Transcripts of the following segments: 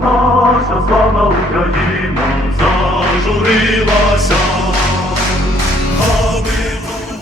Наша славна Україна зажурилася.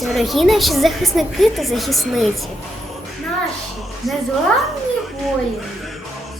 Дорогі наші захисники та захисниці. Наші незламні воїни.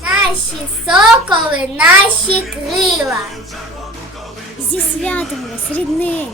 Наші соколи, наші крила. Зі святом вас, ріднень.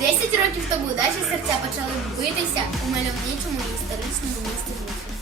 Десять років тому наші серця почали битися у мальовничому і історичному місті Луцьку.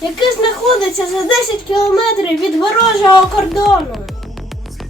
Яке знаходиться за 10 кілометрів від ворожого кордону.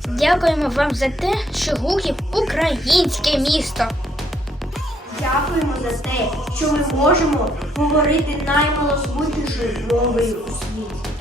Дякуємо вам за те, що Гухів українське місто. Дякуємо за те, що ми можемо говорити наймалозвучнішою мовою у світі.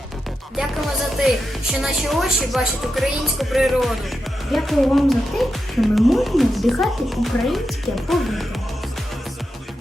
Дякуємо за те, що наші очі бачать українську природу. Дякую вам за те, що ми можемо вдихати українське повітря.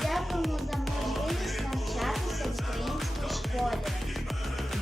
Дякуємо за можливість навчатися в українській школі.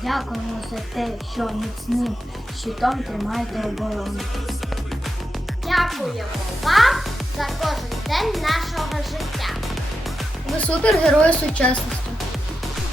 Дякуємо за те, що міцним щитом тримаєте оборону. Дякуємо вам за кожен день нашого життя. Ви супергерої сучасності.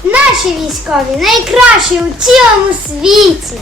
Наші військові найкращі у цілому світі.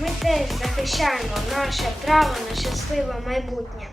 Ми теж захищаємо наше право на щасливе майбутнє.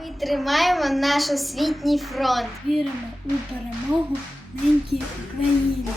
Ми тримаємо наш освітній фронт. Віримо у перемогу неньки України.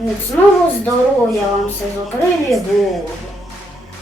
Міцного здоров'я вам сизокрилі Богу.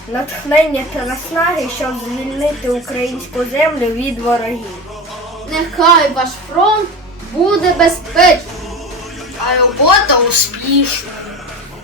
Натхнення та наснаги, щоб звільнити українську землю від ворогів. Нехай ваш фронт буде безпечним, а робота успішна.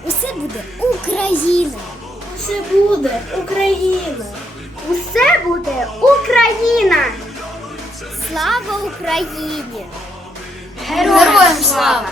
Усе буде Україна. Усе буде Україна! Усе буде Україна. Слава Україні! Героям слава!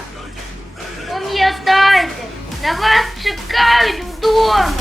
Пам'ятайте, на вас чекають вдома!